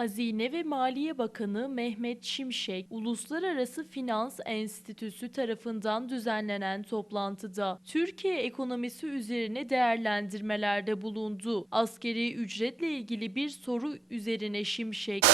Hazine ve Maliye Bakanı Mehmet Şimşek, Uluslararası Finans Enstitüsü tarafından düzenlenen toplantıda Türkiye ekonomisi üzerine değerlendirmelerde bulundu. Askeri ücretle ilgili bir soru üzerine Şimşek,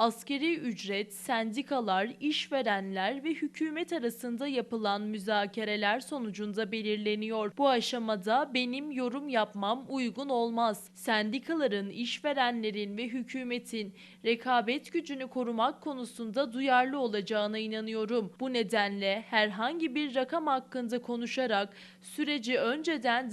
Askeri ücret, sendikalar, işverenler ve hükümet arasında yapılan müzakereler sonucunda belirleniyor. Bu aşamada benim yorum yapmam uygun olmaz. Sendikaların, işverenlerin ve hükümetin rekabet gücünü korumak konusunda duyarlı olacağına inanıyorum. Bu nedenle herhangi bir rakam hakkında konuşarak süreci önceden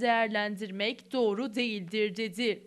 değerlendirmek doğru değildir dedi.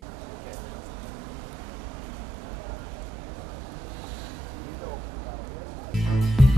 you